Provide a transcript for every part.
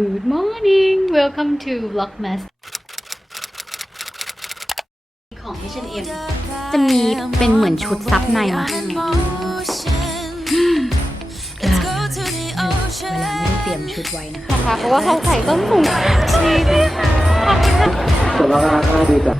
Good morning welcome to Vlogmas ของ H&M จะมีเป็นเหมือนชุดซับในมาเวลาไม่ได้เตรียมชุดไว้นะคะค่ะเพราะว่าเขาใส่ส้นสูงชีสส่วนเราก็น่าดีจ้ะ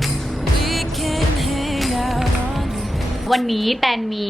วันนี้แตนมี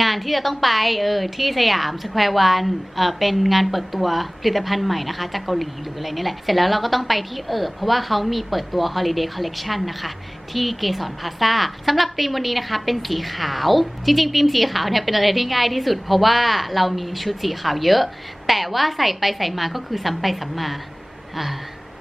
งานที่จะต้องไปเออที่สยามสแควร์วันเออเป็นงานเปิดตัวผลิตภัณฑ์ใหม่นะคะ จากเกาหลีหรืออะไรนี่แหละ เสร็จแล้วเราก็ต้องไปที่เออเพราะว่าเขามีเปิดตัว Holiday Collection นะคะ ที่เกสรพาซาสำหรับธีมวันนี้นะคะ เป็นสีขาว จริงๆธีมสีขาวเนี่ยเป็นอะไรที่ง่ายที่สุด เพราะว่าเรามีชุดสีขาวเยอะ แต่ว่าใส่ไปใส่มาก็คือซ้ำไปซ้ำมาอ่า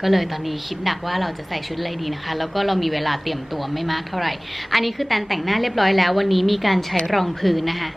ก็เลยตอนนี้คิดหนักว่าเราจะใส่ชุดอะไรดีนะคะ แล้วก็เรามีเวลาเตรียมตัวไม่มากเท่าไหร่ อันนี้คือแตนแต่งหน้าเรียบร้อยแล้ว วันนี้มีการใช้รองพื้นนะคะ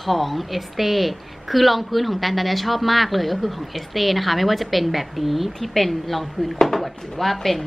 ของเอสเตคือรองพื้นของแตนแตนจะชอบมากเลยก็คือของเอสเตนะคะ ไม่ว่าจะเป็นแบบนี้ที่เป็นรองพื้นขวดหรือว่าเป็น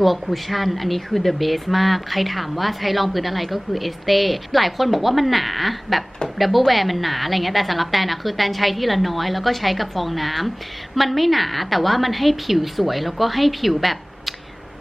ตัวคูชั่นอันนี้คือ the base มาก ใครถามว่าใช้รองพื้นอะไรก็คือเอสเตหลายคนบอกว่ามันหนาแบบดับเบิลแวร์มันหนาอะไรเงี้ยแต่สำหรับแตนนะคือแตนใช้ที่ละน้อย แล้วก็ใช้กับฟองน้ำมันไม่หนาแต่ว่ามันให้ผิวสวยแล้วก็ให้ผิวแบบ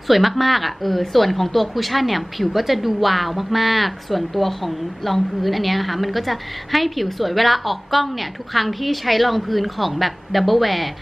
สวยมากๆอะเออส่วนของตัวคูชั่นเนี่ยผิวก็จะดูวาวมากๆ ส่วนตัวของรองพื้นอันนี้นะคะ มันก็จะให้ผิวสวยเวลาออกกล้องเนี่ย ทุกครั้งที่ใช้รองพื้นของแบบดับเบิลแวร์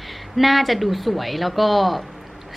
น่าจะดูสวยแล้วก็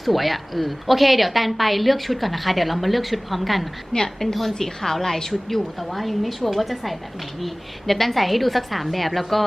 สวยอะ่ะเออโอเค เดี๋ยวแตนไปเลือกชุดก่อนนะคะ เดี๋ยวเรามาเลือกชุดพร้อมกันเนี่ยเป็นโทนสีขาวหลายชุดอยู่ แต่ว่ายังไม่ชัวร์ว่าจะใส่แบบไหนดีเดี๋ยวแตนใส่ให้ดูสักสามแบบแล้วก็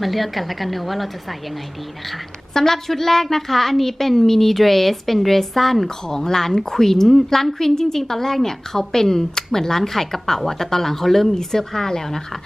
มาเลือกกันละกันเนอะว่าเราจะใส่ยังไงดีนะคะ สำหรับชุดแรกนะคะ อันนี้เป็นมินิเดรส เป็นเดรสสั้นของร้านควินร้านควินจริง ๆ ตอนแรกเนี่ยเขาเป็นเหมือนร้านขายกระเป๋าอะแต่ตอนหลังเขาเริ่มมีเสื้อผ้าแล้วนะคะ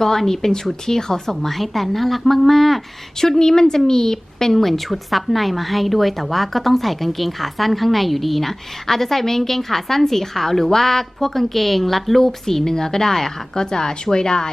ก็อันนี้เป็นชุดที่เขาส่งมาให้แตนน่ารักมาก ๆ ชุดนี้มันจะมีเป็นเหมือนชุดซับในมาให้ด้วย แต่ว่าก็ต้องใส่กางเกงขาสั้นข้างในอยู่ดีนะ อาจจะใส่เป็นกางเกงขาสั้นสีขาว หรือว่าพวกกางเกงรัดรูปสีเนื้อก็ได้อะค่ะ ก็จะช่วยได้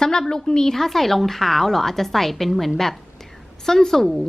สำหรับลุคนี้ถ้าใส่รองเท้าเหรออาจจะใส่เป็นเหมือนแบบส้นสูง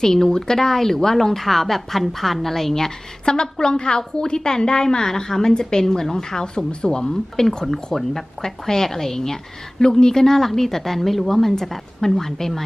สีนูดก็ได้หรือว่ารองเท้าแบบพันๆอะไรอย่างเงี้ยสำหรับรองเท้าคู่ที่แตนได้มานะคะ มันจะเป็นเหมือนรองเท้าสวมๆเป็นขนๆแบบแควกๆอะไรอย่างเงี้ยลุคนี้ก็น่ารักดีแต่แตนไม่รู้ว่ามันจะแบบมันหวานไปไหม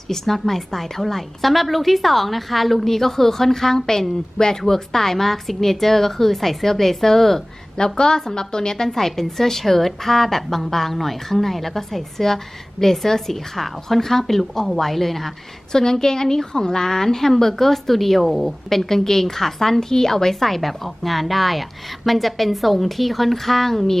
it's not my style เท่าไหร่สำหรับลุคที่ 2 นะคะลุคนี้ก็คือค่อนข้างเป็น wear to work style มาก signature ก็คือใส่เสื้อเบลเซอร์แล้วก็สำหรับตัวนี้แตนใส่เป็นเสื้อเชิ้ตผ้าแบบบางๆหน่อยข้างใน แล้วก็ใส่เสื้อเบลเซอร์สีขาวค่อนข้างเป็นลุคออไว้เลยนะคะ ส่วนกางเกงอันนี้ของร้าน Hamburger Studio เป็นกางเกงขาสั้นที่เอาไว้ใส่แบบออกงานได้อะมันจะเป็นทรงที่ค่อนข้างมี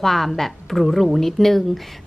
ความแบบหรูๆนิดนึง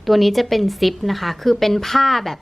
ตัวนี้จะเป็นซิปนะคะ คือเป็นผ้าแบบ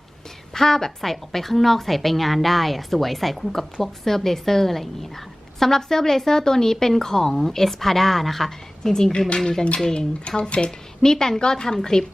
ผ้าแบบใส่ออกไปข้างนอกใส่ไปงานได้อะสวยใส่คู่กับพวกเสื้อเบลเซอร์อะไรอย่างงี้นะคะสำหรับเสื้อเบลเซอร์ตัวนี้เป็นของ e s p a d a นะคะ จริงๆ คือมันมีกางเกงเข้าเซ็ตนี่แตนก็ทำคลิป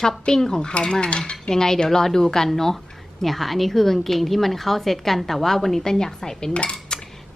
ช้อปปิ้งของเขามา ยังไงเดี๋ยวรอดูกันเนาะ เนี่ยค่ะ อันนี้คือกางเกงที่มันเข้าเซตกัน แต่ว่าวันนี้ตันอยากใส่เป็นแบบ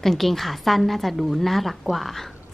กางเกงขาสั้นน่าจะดูน่ารักกว่า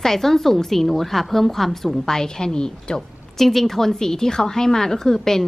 ใส่ส้นสูงสีนูดค่ะ เพิ่มความสูงไปแค่นี้จบ จริง ๆ โทนสีที่เขาให้มาก็คือเป็น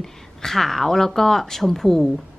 ขาวแล้วก็ชมพู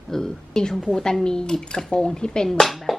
เออจริงชมพูตันมีหยิบกระโปรงที่เป็นเหมือนแบบ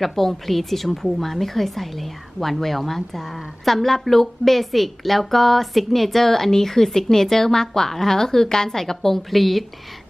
กระโปรงพลีทสีชมพูมาไม่เคยใส่เลยอะหวานแหววมากจ้าสำหรับลุคเบสิกแล้วก็ซิกเนเจอร์อันนี้คือซิกเนเจอร์มากกว่านะคะ ก็คือการใส่กระโปรงพลีท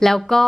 แล้วก็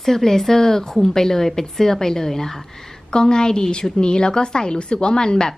เสื้อเบลเซอร์คุมไปเลยเป็นเสื้อไปเลยนะคะ ก็ง่ายดีชุดนี้แล้วก็ใส่รู้สึกว่ามันแบบ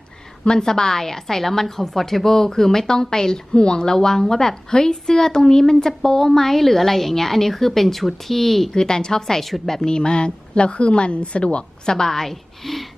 มันสบายอะใส่แล้วมัน comfortable คือไม่ต้องไปห่วงระวังว่าแบบเฮ้ยเสื้อตรงนี้มันจะโป๊ไหมหรืออะไรอย่างเงี้ย อันนี้คือเป็นชุดที่คือแตนชอบใส่ชุดแบบนี้มาก แล้วคือมันสะดวกสบาย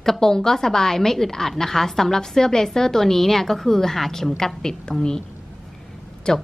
กระโปรงก็สบายไม่อึดอัดนะคะสำหรับเสื้อเบลเซอร์ตัวนี้เนี่ยก็คือหาเข็มกัดติดตรงนี้ จบ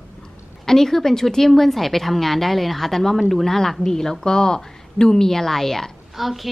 อันนี้คือเป็นชุดที่เพื่อนใส่ไปทำงานได้เลยนะคะ แต่ว่ามันดูน่ารักดีแล้วก็ ดูมีอะไรอะ่ะ โอเค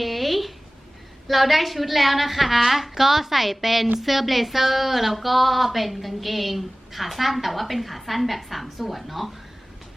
เราได้ชุดแล้วนะคะ ก็ใส่เป็นเสื้อเบลเซอร์แล้วก็เป็นกางเกงขาสั้นแต่ว่าเป็นขาสั้นแบบ3ส่วนเนาะ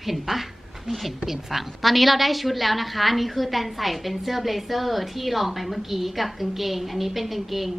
เห็นปะไม่เห็นเปลี่ยนฝั่ง ตอนนี้เราได้ชุดแล้วนะคะ นี่คือแตนใส่เป็นเสื้อเบลเซอร์ที่ลองไปเมื่อกี้กับกางเกง อันนี้เป็นกางเกง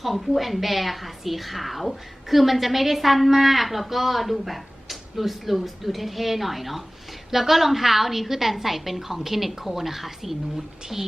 ของผู้แอนแบร์ค่ะ สีขาว คือมันจะไม่ได้สั้นมากแล้วก็ดูแบบลูสลูสดูเท่ๆหน่อยเนาะ แล้วก็รองเท้านี้คือแตนใส่เป็นของ Kenneth Co นะคะ สีนูดที่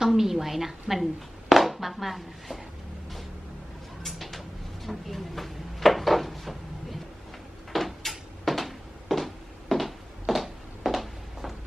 ต้องมีไว้นะ มันมากๆนะคะ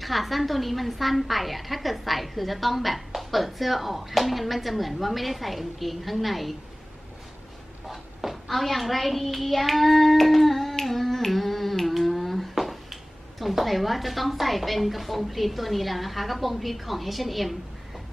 ขาสั้นตัวนี้มันสั้นไปอะถ้าเกิดใส่คือจะต้องแบบเปิดเสื้อออก ถ้าไม่งั้นมันจะเหมือนว่าไม่ได้ใส่กางเกงข้างใน เอาอย่างไรดีอะ สงสัยว่าจะต้องใส่เป็นกระโปรงพลีทตัวนี้แล้วนะคะ กระโปรงพลีทของ H&M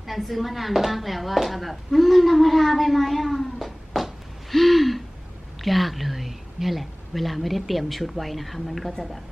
นันซื้อมานานมากแล้วว่าแบบมมันธรรมดาไปไหมอะยากเลย เนี่ยแหละ เวลาไม่ได้เตรียมชุดไว้นะคะ มันก็จะแบบ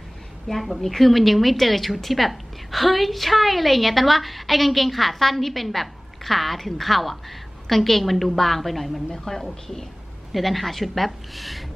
ยากแบบนี้คือมันยังไม่เจอชุดที่แบบ เฮ้ยใช่อะไรอย่างเงี้ยแต่ว่าไอ้กางเกงขาสั้นที่เป็นแบบขาถึงเข่าอะ กางเกงมันดูบางไปหน่อยมันไม่ค่อยโอเคเดี๋ยวดันหาชุดแบบ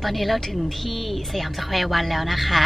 ตอนนี้เราถึงที่สยามสแควร์วันแล้วนะคะ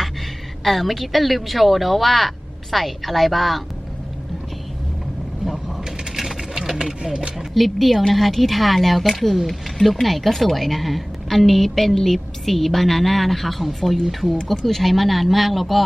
เออเมื่อกี้ต้นลืมโชว์เนาะว่าใส่อะไรบ้าง เราขอทาลิปเลยแล้วกันลิปเดียวนะคะที่ทาแล้วก็คือลุคไหนก็สวยนะคะ อันนี้เป็นลิปสีบานาน่านะคะของ for you t o ก็คือใช้มานานมากแล้วก็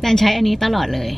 แดนใช้อันนี้ตลอดเลย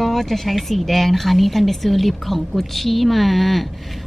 ก็จะใช้สีแดงนะคะ นี่ท่านไปซื้อลิปของกุชชี่มา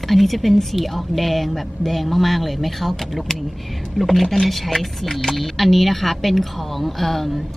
อันนี้จะเป็นสีออกแดงแบบแดงมากๆเลยไม่เข้ากับลุคนี้ ลุคนี้ท่านจะใช้สี อันนี้นะคะเป็นของ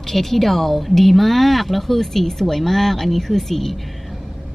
เคที่ดอลดีมากแล้วคือสีสวยมาก อันนี้คือสี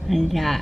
อันดา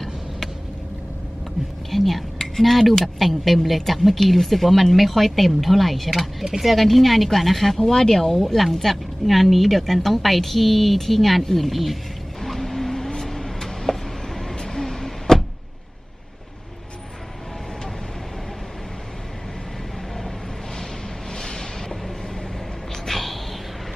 แค่เนี้ยหน้าดูแบบแต่งเต็มเลยจากเมื่อกี้รู้สึกว่ามันไม่ค่อยเต็มเท่าไหร่ใช่ปะเดี๋ยวไปเจอกันที่งานดีกว่านะคะ เพราะว่าเดี๋ยวหลังจากงานนี้เดี๋ยวแตนต้องไปที่ที่งานอื่นอีก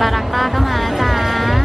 บารักต้าก็มาจ้า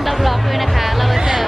เราบล็อกด้วยนะคะ เราเจอ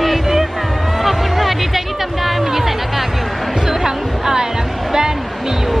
นี่ค่ะขอบคุณค่ะดีใจที่จำได้เมื่อกี้ใส่หน้ากากอยู่คือทั้งอะไรนะแว่นมียู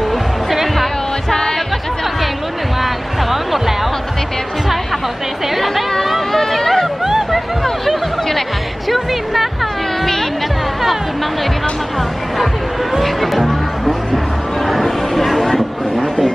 ใช่ไหมคะมียูใช่แล้วก็ชอบกางเกงรุ่นหนึ่งมาแต่ว่ามันหมดแล้วของสเตเฟฟใช่ค่ะของสเซเซฟอยากได้มากตัวจริงน่ารักมากเลยค่ะชื่ออะไรคะชื่อมินนะคะชื่อมีนนะคะขอบคุณมากเลยที่เข้ามาค่ะขออนุญาตเป็น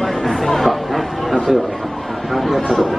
เกาะแรกเราสะดวกเลยครับถ้าเทียบสะดวก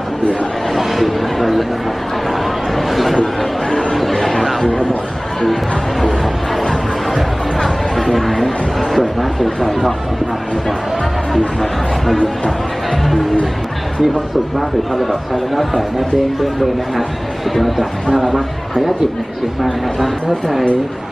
สุขมากหรือทำแบบใช้แล้วหน้าใสหน้าเด้งเด้งเลยนะฮะสุดยอดจ้ะน่ารักมากขออนุญาตหยิบหนึ่งชิ้นมานะฮะตั้งหน้าใจ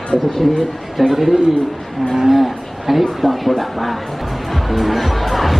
แต่ทุกชนิดใจก็ได้อีกอ่าอันนี้ลองโปรดักต์บ้าง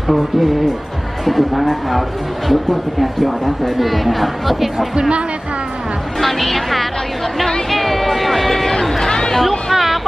โอเคขอบคุณมากนะครับรบกวนสแกน QR ด้านซ้ายมือเลยนะครับ โอเค ขอบคุณมากเลยค่ะ ตอนนี้นะคะ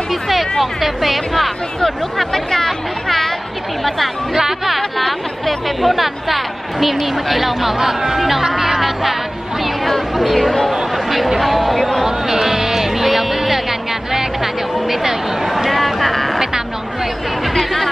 กค้าคนพิเศษของเซเฟฟค่ะ สุดๆลูกค้าประจำลูกค้ากิติมาศักดิ์ร้านค่ะร้านเซเฟฟเท่านั้นจ้ะนี่นี่เมื่อกี้เราเมากับน้องบิวนะคะบิวบิวบิวบิวโอเคนี่เราเพิ่งเจอกันงานแรกนะคะ เดี๋ยวคงได้เจออีกได้ค่ะไปตามน้องด้วยแต่น่ารัก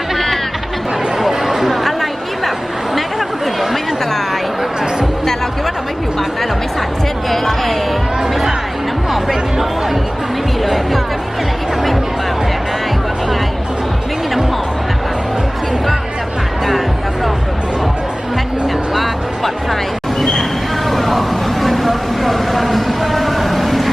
ปลอดภัย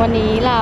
วันนี้เรา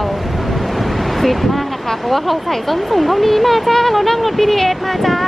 ฟิตมากนะคะ เพราะว่าเราใส่ส้นสูงเท่านี้มาจ้า เรานั่งรถ BTS มาจ้า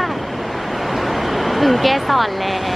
ถึงแกสอนแล้ว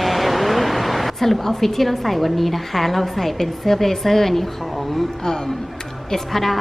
สรุปเอาฟิตที่เราใส่วันนี้นะคะ เราใส่เป็นเสื้อเบเซอร์อันนี้ของเอสพาดา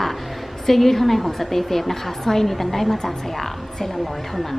เสื้อยืดข้างในของสเตเฟฟนะคะสร้อยนี้ตันได้มาจากสยามเส้นละร้อยเท่านั้น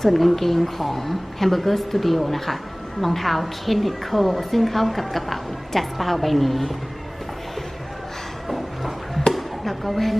ส่วนกางเกงของ Hamburger Studio นะคะรองเท้า Kenneth Cole ซึ่งเข้ากับกระเป๋า Just p a o ใบนี้ แล้วก็แว่น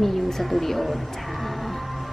มียูสตูดิโอจ้า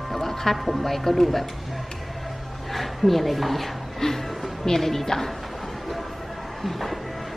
แต่ว่าคาดผมไว้ก็ดูแบบ มีอะไรดี มีอะไรดีจ้ะ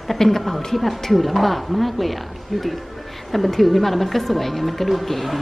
แต่เป็นกระเป๋าที่แบบถือลำบากมากเลยอะดูดิแต่มันถือขึ้นมาแล้วมันก็สวยไงมันก็ดูเก๋ดี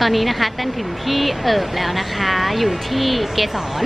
ตอนนี้นะคะเต้นถึงที่เอิบแล้วนะคะ อยู่ที่เกสร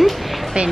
เป็น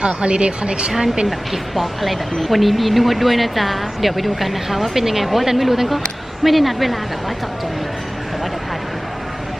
เอ่อ holiday collection เป็นแบบ gift box อะไรแบบนี้ วันนี้มีนวดด้วยนะจ๊ะ เดี๋ยวไปดูกันนะคะ ว่าเป็นยังไง เพราะว่าตันไม่รู้ตันก็ไม่ได้นัดเวลาแบบว่าเจาะจงเลยแต่ว่าเดี๋ยวพาดู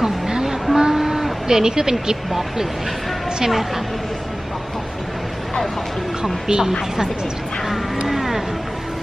กล่องน่ารักมากเหลือนี้คือเป็น gift box หรืออะไรใช่ไหมคะ ของปี2017ค่ะ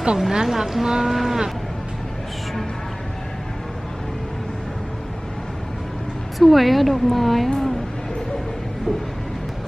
กล่องน่ารักมากสวยอะดอกไม้อะ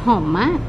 หอมมาก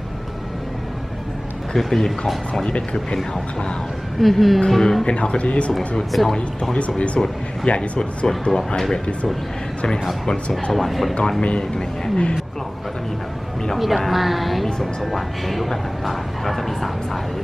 คือธีมของของที่เป็นคือเพนท์เฮาส์คลาวอือหือคือเพนท์เฮาส์คือที่ที่สูงสุดเป็นห้องที่ห้องที่สูงที่สุด ใหญ่ที่สุดส่วนตัว p r i v a t ที่สุด ใช่ไหมครับบนสูงสวรรค์บนก้อนเมฆอะไรเงี้ยอืมกล่องก็จะมีแบบมีดอกมีดอกไม้ มีสูงสวรรค์ในรูปแบบต่างๆก็จะมีสามไซส์แล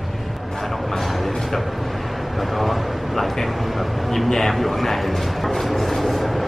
ะดอกไม้แบบแล้วก็หลายเป็นแบบยิ้มแย้มอยู่ข้างในอะไรเงี้ย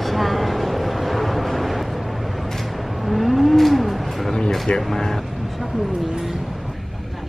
ใช่อืมแล้วก็จะมีแบบเยอะมากชอบมุมนี้มาก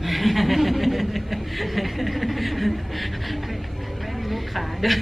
ลูกค้าด้วย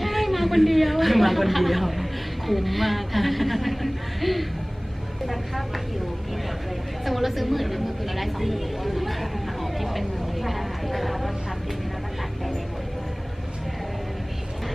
ใช่มาคนเดียวมาคนเดียว คุ้มมากค่ะสมมติเราซื้อหมื่นหนึงคือเราได้สองหมื่น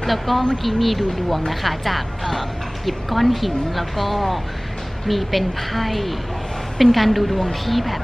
แล้วก็เมื่อกี้มีดูดวงนะคะ จากหยิบก้อนหินแล้วก็มีเป็นไพ่เป็นการดูดวงที่แบบ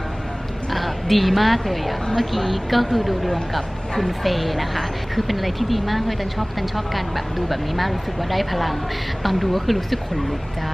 ดีมากเลยอะเมื่อกี้ก็คือดูดวงกับคุณเฟยนะคะ คือเป็นอะไรที่ดีมากเลยตันชอบตันชอบการแบบดูแบบนี้มากรู้สึกว่าได้พลัง ตอนดูก็คือรู้สึกขนลุกจ้า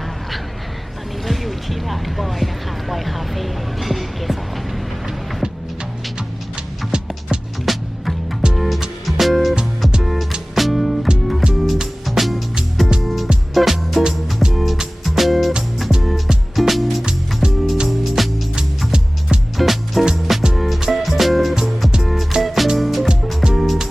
ตอนนี้เราอยู่ที่ร้านบอยนะคะบอยคาเฟ่ที่เกสร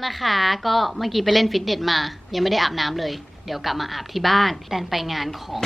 แล้วนะคะ ก็เมื่อกี้ไปเล่นฟิตเนสมา ยังไม่ได้อาบน้ำเลย เดี๋ยวกลับมาอาบที่บ้านแตนไปงานของ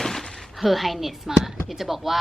Her Highness มา เดี๋ยวจะบอกว่า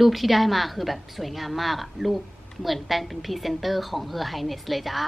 รูปที่ได้มาคือแบบสวยงามมากอะรูป เหมือนแตนเป็นพรีเซนเตอร์ของ Her Highness เลยจ้า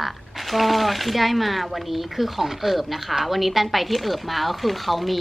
ก็ที่ได้มาวันนี้คือของเอิบนะคะ วันนี้แตนไปที่เอิบมาก็คือเขามี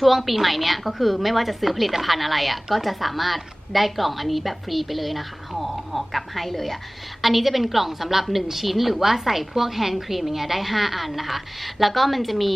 ช่วงปีใหม่เนี้ยก็คือไม่ว่าจะซื้อผลิตภัณฑ์อะไรอะ่ะก็จะสามารถได้กล่องอันนี้แบบฟรีไปเลยนะคะห่อห่อกลับให้เลยอะ่ะ อันนี้จะเป็นกล่องสำหรับ 1 ชิ้น หรือว่าใส่พวกแฮนด์ครีมอย่างเงี้ยได้ 5 อันนะคะ แล้วก็มันจะมี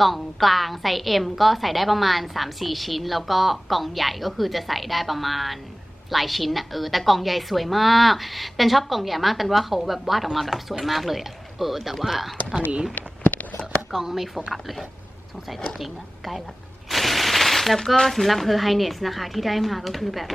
กล่องกลางไซส์ M ก็ใส่ได้ประมาณ 3-4 ชิ้น แล้วก็กล่องใหญ่ก็คือจะใส่ได้ประมาณ หลายชิ้นอะเออแต่กล่องใหญ่สวยมากแต่ชอบกล่องใหญ่มากแต่ว่าเขาแบบวาดออกมาแบบสวยมากเลยอะเออ แต่ว่าตอนนี้กล้องไม่โฟกัสเลย สงสัยจะเจ๊งละใกล้ละแล้วก็สำหรับ Her Highness นะคะ ที่ได้มาก็คือแบบ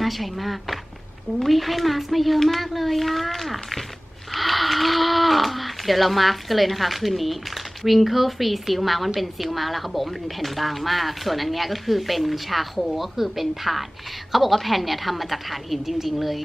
น่าใช้มาก อุ้ยให้มาสก์มาเยอะมากเลยอะเดี๋ยวเรามาสก์กันเลยนะคะ คืนนี้ wrinkle free seal mask มันเป็นซีลมาแล้วเขาบอกว่ามันเป็นแผ่นบางมาก ส่วนอันนี้ก็คือเป็นชาโคก็คือเป็นถ่านเขาบอกว่าแผ่นเนี่ยทำมาจากถ่านหินจริง ๆ เลย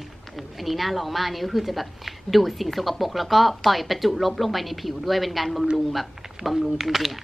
อันนี้น่าลองมากอันนี่ก็คือจะแบบดูดสิ่งสกปรกแล้วก็ปล่อยประจุลบลงไปในผิวด้วยเป็นการบำรุงแบบบำรุงจริงๆอะ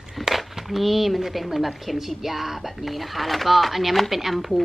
นี่มันจะเป็นเหมือนแบบเข็มฉีดยาแบบนี้นะคะ แล้วก็อันนี้มันเป็นแอมพู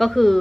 ก็คือ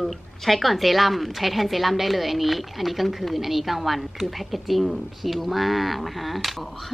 ใช้ก่อนเซรั่มใช้แทนเซรั่มได้เลยอันนี้ อันนี้กลางคืน อันนี้กลางวันคือแพคเกจิ้งคิวมากนะคะโอเค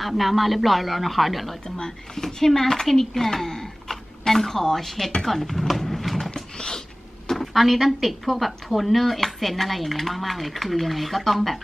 อาบน้ำมาเรียบร้อยแล้วนะคะ เดี๋ยวเราจะมาใช้มาสก์กันดีกว่าดันขอเช็ดก่อน ตอนนี้ตั้นติดพวกแบบโทนเนอร์เอสเซนต์อะไรอย่างเงี้ยมาก ๆ เลย คือยังไงก็ต้องแบบ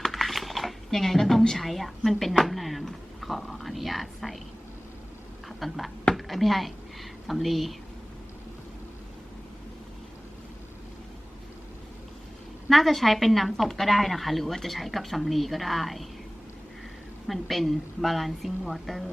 ยังไงก็ต้องใช้อะ มันเป็นน้ำน้ำขออนุญาตใส่ขัดตันบัตเอ้ยไม่ใช่สำลีน่าจะใช้เป็นน้ำตบก็ได้นะคะ หรือว่าจะใช้กับสำลีก็ได้ มันเป็น balancing water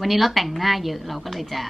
วันนี้เราแต่งหน้าเยอะเราก็เลยจะ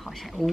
ขอใช้ โอ้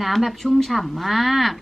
น้ำแบบชุ่มฉ่ำมาก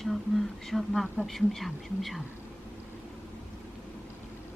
ชอบมาก ชอบมากแบบชุ่มฉ่ำชุ่มฉ่ำ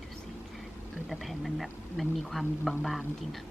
ดูสิเออแต่แผ่นมันแบบ มันมีความบางๆจริงอะ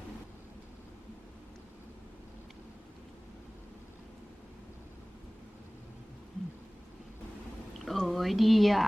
เอ้ยดีอะ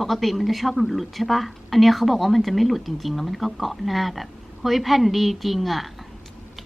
ปกติมันจะชอบหลุดๆใช่ปะอันเนี้ยเขาบอกว่ามันจะไม่หลุดจริง ๆ แล้วมันก็เกาะหน้าแบบเฮ้ยแผ่นดีจริงอะ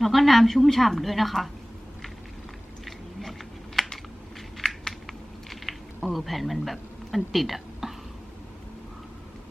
แล้วก็น้ำชุ่มฉ่ำด้วยนะคะเออแผ่นมันแบบมันติดอะ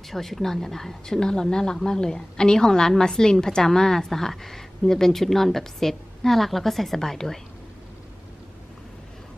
โชว์ชุดนอนกันนะคะ ชุดนอนเราน่ารักมากเลยอะอันนี้ของร้านมัสลินพาจามาสนะคะ มันจะเป็นชุดนอนแบบเซ็ตน่ารักแล้วก็ใส่สบายด้วย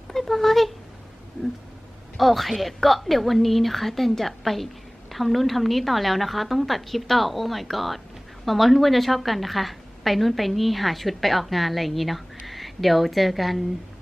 บายบาย โอเค ก็เดี๋ยววันนี้นะคะแตนจะไปทำนู่นทำนี่ต่อแล้วนะคะ ต้องตัดคลิปต่อ โอ้ my god หวังว่าทุกคนจะชอบกันนะคะ ไปนู่นไปนี่หาชุดไปออกงานอะไรอย่างนี้เนาะ เดี๋ยวเจอกัน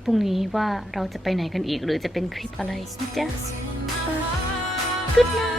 พรุ่งนี้ว่าเราจะไปไหนกันอีก หรือจะเป็นคลิปอะไรนะจ๊ะ Good night